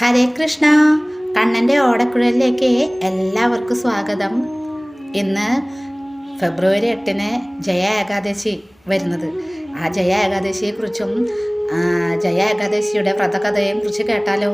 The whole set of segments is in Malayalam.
ഹരേ കൃഷ്ണ. കണ്ണന്റെ ഓടക്കുഴലിലേക്ക് എല്ലാവർക്കും സ്വാഗതം. ഇന്ന് ഫെബ്രുവരി എട്ടിന് ജയ ഏകാദശി വരുന്നത്. ആ ജയ ഏകാദശിയെക്കുറിച്ചും ജയ ഏകാദശിയുടെ വ്രതകഥയെയും കുറിച്ച് കേട്ടാലോ?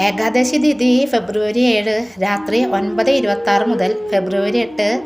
ഏകാദശി തിഥി ഫെബ്രുവരി ഏഴ് രാത്രി ഒൻപത് ഇരുപത്തി മുതൽ ഫെബ്രുവരി എട്ട്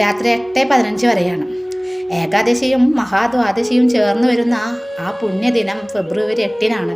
രാത്രി എട്ട് പതിനഞ്ച് വരെയാണ്. ഏകാദശിയും മഹാദ്വാദശിയും ചേർന്ന് വരുന്ന ആ പുണ്യദിനം ഫെബ്രുവരി എട്ടിനാണ്.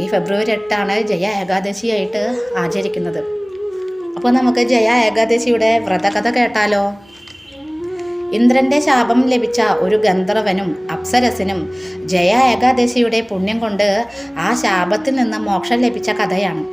ഈ ഫെബ്രുവരി എട്ടാണ് ജയ ഏകാദശിയായിട്ട് ആചരിക്കുന്നത്. അപ്പോൾ നമുക്ക് ജയ ഏകാദശിയുടെ വ്രതകഥ കേട്ടാലോ? ഇന്ദ്രന്റെ ശാപം ലഭിച്ച ഒരു ഗന്ധർവനും അപ്സരസിനും ജയ ഏകാദശിയുടെ പുണ്യം കൊണ്ട് ആ ശാപത്തിൽ നിന്ന് മോക്ഷം ലഭിച്ച കഥയാണ്.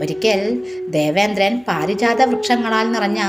ഒരിക്കൽ ദേവേന്ദ്രൻ പാരിജാത വൃക്ഷങ്ങളാൽ നിറഞ്ഞ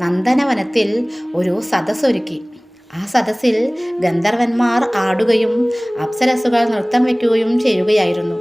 നന്ദനവനത്തിൽ ഒരു സദസ്സൊരുക്കി. ആ സദസ്സിൽ ഗന്ധർവന്മാർ ആടുകയും അപ്സരസുകൾ നൃത്തം വയ്ക്കുകയും ചെയ്യുകയായിരുന്നു.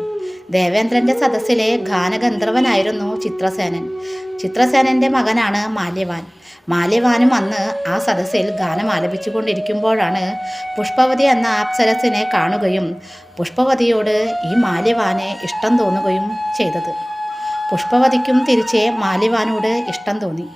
ദേവേന്ദ്രന്റെ സദസ്സിലെ ഗാനഗന്ധർവനായിരുന്നു ചിത്രസേനൻ. ചിത്രസേനന്റെ മകനാണ് മാല്യവാൻ. മാല്യവാനും അന്ന് ആ സദസ്സിൽ ഗാനം ആലപിച്ചുകൊണ്ടിരിക്കുമ്പോഴാണ് പുഷ്പവതി എന്ന അപ്സരസിനെ കാണുകയും പുഷ്പവതിയോട് ഈ മാല്യവാനെ ഇഷ്ടം തോന്നുകയും ചെയ്തത്. പുഷ്പവതിക്കും തിരിച്ച് മാല്യവാനോട് ഇഷ്ടം തോന്നി.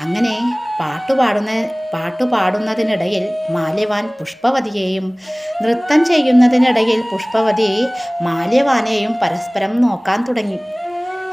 അങ്ങനെ പാട്ടുപാടുന്ന പാട്ടുപാടുന്നതിനിടയിൽ മാല്യവാൻ പുഷ്പവതിയെയും നൃത്തം ചെയ്യുന്നതിനിടയിൽ പുഷ്പവതി മാല്യവാനെയും പരസ്പരം നോക്കാൻ തുടങ്ങി.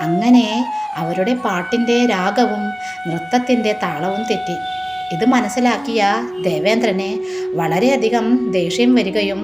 അങ്ങനെ അവരുടെ പാട്ടിന്റെ രാഗവും നൃത്തത്തിന്റെ താളവും തെറ്റി. ഇത് മനസ്സിലാക്കിയ ദേവേന്ദ്രനെ വളരെയധികം ദേഷ്യം വരികയും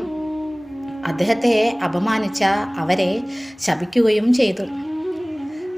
അദ്ദേഹത്തെ അപമാനിച്ച അവരെ ശപിക്കുകയും ചെയ്തു.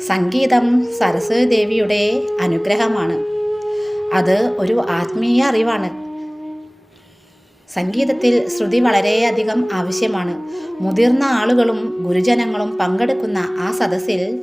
സംഗീതം സരസ്വതി ദേവിയുടെ അനുഗ്രഹമാണ്. അത് ഒരു ആത്മീയ അറിവാണ്. സംഗീതത്തിൽ ശ്രുതി വളരെയധികം ആവശ്യമാണ്. മുതിർന്ന ആളുകളും ഗുരുജനങ്ങളും പങ്കെടുക്കുന്ന ആ സദസ്സിൽ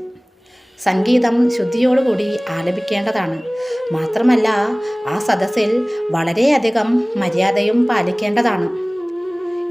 സംഗീതം ശുദ്ധിയോടുകൂടി ആലപിക്കേണ്ടതാണ്. മാത്രമല്ല ആ സദസ്സിൽ വളരെയധികം മര്യാദയും പാലിക്കേണ്ടതാണ്.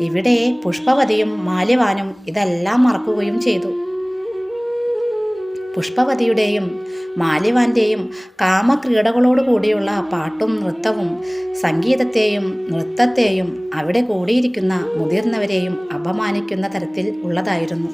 ഇവിടെ പുഷ്പവതിയും മാല്യവാനും ഇതെല്ലാം മറക്കുകയും ചെയ്തു. പുഷ്പവതിയുടെയും മാലിവാന്റെയും കാമക്രീഡകളോട് കൂടിയുള്ള പാട്ടും നൃത്തവും സംഗീതത്തെയും നൃത്തത്തെയും അവിടെ കൂടിയിരിക്കുന്ന മുതിർന്നവരെയും അപമാനിക്കുന്ന തരത്തിൽ ഉള്ളതായിരുന്നു.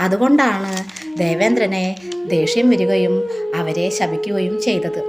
അതുകൊണ്ടാണ് ദേവേന്ദ്രനെ ദേഷ്യം വരികയും അവരെ ശപിക്കുകയും ചെയ്തത്.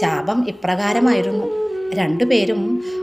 ശാപം ഇപ്രകാരമായിരുന്നു. രണ്ടുപേരും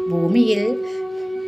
ഭൂമിയിൽ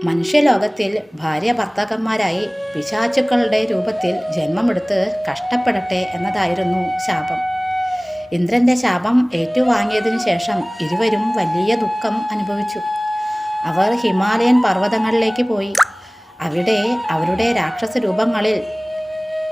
മനുഷ്യലോകത്തിൽ ഭാര്യ ഭർത്താക്കന്മാരായി പിശാചുക്കളുടെ രൂപത്തിൽ ജന്മമെടുത്ത് കഷ്ടപ്പെടട്ടെ എന്നതായിരുന്നു ശാപം. ഇന്ദ്രന്റെ ശാപം ഏറ്റുവാങ്ങിയതിനു ശേഷം ഇരുവരും വലിയ ദുഃഖം അനുഭവിച്ചു. അവർ ഹിമാലയൻ പർവതങ്ങളിലേക്ക് പോയി. അവിടെ അവരുടെ രാക്ഷസ രൂപങ്ങളിൽ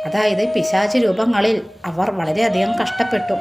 അതായത് പിശാച് രൂപങ്ങളിൽ അവർ വളരെയധികം കഷ്ടപ്പെട്ടു.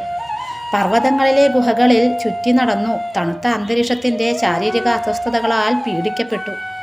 പർവതങ്ങളിലെ ഗുഹകളിൽ ചുറ്റി നടന്നു തണുത്ത അന്തരീക്ഷത്തിന്റെ ശാരീരിക അസ്വസ്ഥതകളാൽ പീഡിക്കപ്പെട്ടു.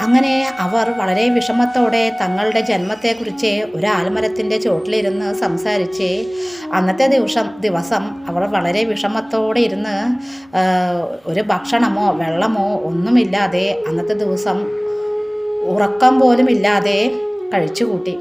അങ്ങനെ അവർ വളരെ വിഷമത്തോടെ തങ്ങളുടെ ജന്മത്തെക്കുറിച്ച് ഒരു ആൽമരത്തിന്റെ ചോട്ടിലിരുന്ന് സംസാരിച്ച് അന്നത്തെ ദിവസം ദിവസം അവർ വളരെ വിഷമത്തോടെ ഇരുന്ന് ഒരു ഭക്ഷണമോ വെള്ളമോ ഒന്നുമില്ലാതെ അന്നത്തെ ദിവസം ഉറക്കം പോലും ഇല്ലാതെ കഴിച്ചുകൂട്ടി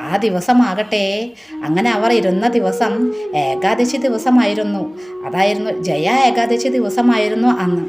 ആ ദിവസമാകട്ടെ അങ്ങനെ അവർ ഇരുന്ന ദിവസം ഏകാദശി ദിവസമായിരുന്നു. അതായിരുന്നു ജയ ഏകാദശി ദിവസമായിരുന്നു അന്ന്.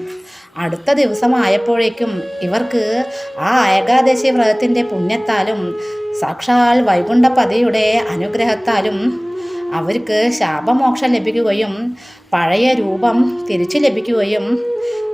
അടുത്ത ദിവസമായപ്പോഴേക്കും ഇവർക്ക് ആ ഏകാദശി വ്രതത്തിന്റെ പുണ്യത്താലും സാക്ഷാൽ വൈകുണ്ഠപതിയുടെ അനുഗ്രഹത്താലും അവർക്ക് ശാപമോക്ഷം ലഭിക്കുകയും പഴയ രൂപം തിരിച്ചു ലഭിക്കുകയും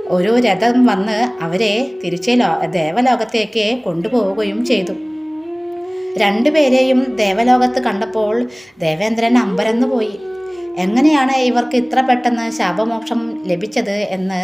ഒരു രഥം വന്ന് അവരെ തിരിച്ച് ലോ ദേവലോകത്തേക്ക് കൊണ്ടുപോവുകയും ചെയ്തു. രണ്ടുപേരെയും ദേവലോകത്ത് കണ്ടപ്പോൾ ദേവേന്ദ്രൻ അമ്പരന്നു പോയി എങ്ങനെയാണ് ഇവർക്ക് ഇത്ര പെട്ടെന്ന് ശാപമോക്ഷം ലഭിച്ചത് എന്ന്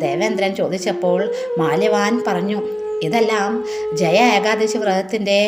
ദേവേന്ദ്രൻ ചോദിച്ചപ്പോൾ മാല്യവാൻ പറഞ്ഞു ഇതെല്ലാം ജയ ഏകാദശി വ്രതത്തിന്റെ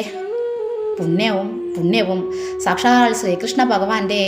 പുണ്യവും പുണ്യവും. സാക്ഷാൽ ശ്രീകൃഷ്ണ ഭഗവാന്റെ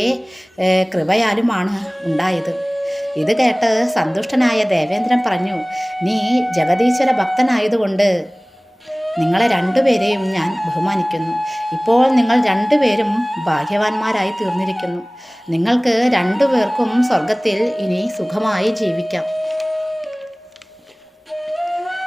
കൃപയാലുമാണ് ഉണ്ടായത്. ഇത് കേട്ട് സന്തുഷ്ടനായ ദേവേന്ദ്രൻ പറഞ്ഞു നീ ജഗദീശ്വര ഭക്തനായതുകൊണ്ട് നിങ്ങളെ രണ്ടുപേരെയും ഞാൻ ബഹുമാനിക്കുന്നു. ഇപ്പോൾ നിങ്ങൾ രണ്ടുപേരും ഭാഗ്യവാന്മാരായി തീർന്നിരിക്കുന്നു. നിങ്ങൾക്ക് രണ്ടുപേർക്കും സ്വർഗത്തിൽ ഇനി സുഖമായി ജീവിക്കാം.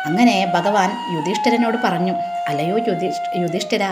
അങ്ങനെ ഭഗവാൻ യുധിഷ്ഠിരനോട് പറഞ്ഞു അല്ലയോ യുധിഷ് യുധിഷ്ഠിര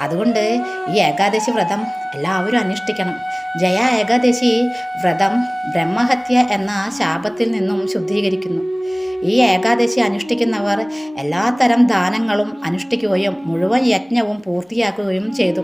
അതുകൊണ്ട് ഈ ഏകാദശി വ്രതം എല്ലാവരും അനുഷ്ഠിക്കണം. ജയ ഏകാദശി വ്രതം ബ്രഹ്മഹത്യ എന്ന ശാപത്തിൽ നിന്നും ശുദ്ധീകരിക്കുന്നു. ഈ ഏകാദശി അനുഷ്ഠിക്കുന്നവർ എല്ലാത്തരം ദാനങ്ങളും അനുഷ്ഠിക്കുകയും മുഴുവൻ യജ്ഞവും പൂർത്തിയാക്കുകയും ചെയ്തു.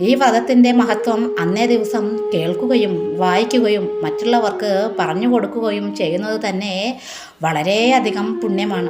ഈ വ്രതത്തിന്റെ മഹത്വം അന്നേ ദിവസം കേൾക്കുകയും വായിക്കുകയും മറ്റുള്ളവർക്ക് പറഞ്ഞു കൊടുക്കുകയും ചെയ്യുന്നത് തന്നെ വളരെയധികം പുണ്യമാണ്.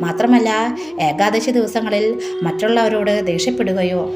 മാത്രമല്ല ഏകാദശി ദിവസങ്ങളിൽ മറ്റുള്ളവരോട് ദേഷ്യപ്പെടുകയോ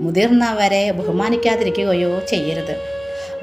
മുതിർന്നവരെ ബഹുമാനിക്കാതിരിക്കുകയോ ചെയ്യരുത്.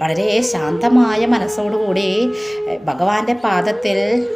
വളരെ ശാന്തമായ മനസ്സോടുകൂടി ഭഗവാന്റെ പാദത്തിൽ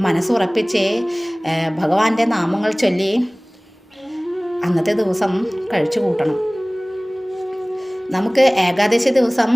മനസ്സുറപ്പിച്ച് ഭഗവാന്റെ നാമങ്ങൾ ചൊല്ലി അന്നത്തെ ദിവസം കഴിച്ചു കൂട്ടണം. നമുക്ക് ഏകാദശി ദിവസം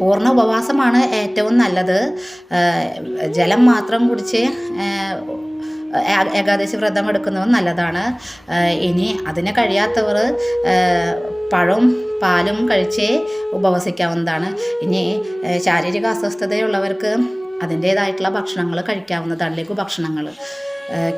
പൂർണ ഉപവാസമാണ് ഏറ്റവും നല്ലത്. ജലം മാത്രം കുടിച്ച് ഏകാദശി വ്രതം എടുക്കുന്നതും നല്ലതാണ്. ഇനി അതിന് കഴിയാത്തവർ പഴം പാലും കഴിച്ച് ഉപവസിക്കാവുന്നതാണ്. ഇനി ശാരീരിക അസ്വസ്ഥതയുള്ളവർക്ക് അതിന്റേതായിട്ടുള്ള ഭക്ഷണങ്ങൾ കഴിക്കാവുന്നതാണ്. ലഘു ഭക്ഷണങ്ങൾ.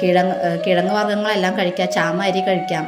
കിഴങ്ങ് കിഴങ്ങ് വർഗങ്ങളെല്ലാം കഴിക്കാം. ചാമ അരി കഴിക്കാം.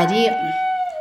അരി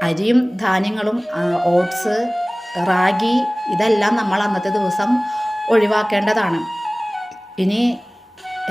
അരിയും ധാന്യങ്ങളും ഓട്സ് റാഗി ഇതെല്ലാം നമ്മൾ അന്നത്തെ ദിവസം ഒഴിവാക്കേണ്ടതാണ്. ഇനി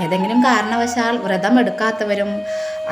ഏതെങ്കിലും കാരണവശാൽ വ്രതം എടുക്കാത്തവരും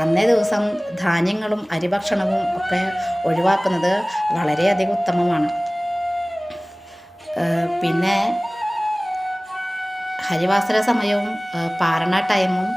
അന്നേ ദിവസം ധാന്യങ്ങളും അരിഭക്ഷണവും ഒക്കെ ഒഴിവാക്കുന്നത് വളരെയധികം ഉത്തമമാണ്. പിന്നെ ഹരിവാസര സമയവും പാരണ ടൈമും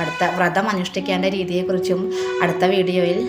അടുത്ത വ്രതം അനുഷ്ഠിക്കേണ്ട രീതിയെക്കുറിച്ചും അടുത്ത വീഡിയോയിൽ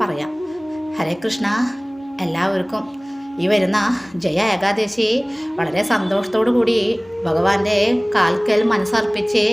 പറയാം. ഹരേ കൃഷ്ണ എല്ലാവർക്കും ഈ വരുന്ന ജയ ഏകാദശി വളരെ സന്തോഷത്തോടു കൂടി ഭഗവാന്റെ കാൽക്കൽ മനസ്സർപ്പിച്ച്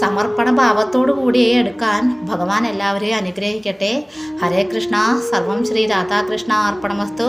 സമർപ്പണ ഭാവത്തോടു കൂടി എടുക്കാൻ ഭഗവാൻ എല്ലാവരെയും അനുഗ്രഹിക്കട്ടെ. ഹരേ കൃഷ്ണ. സർവം ശ്രീ രാധാകൃഷ്ണ അർപ്പണമസ്തു.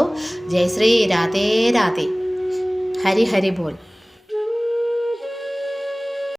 ജയ ശ്രീ രാധേ രാധേ. ഹരി ഹരി ബോൽ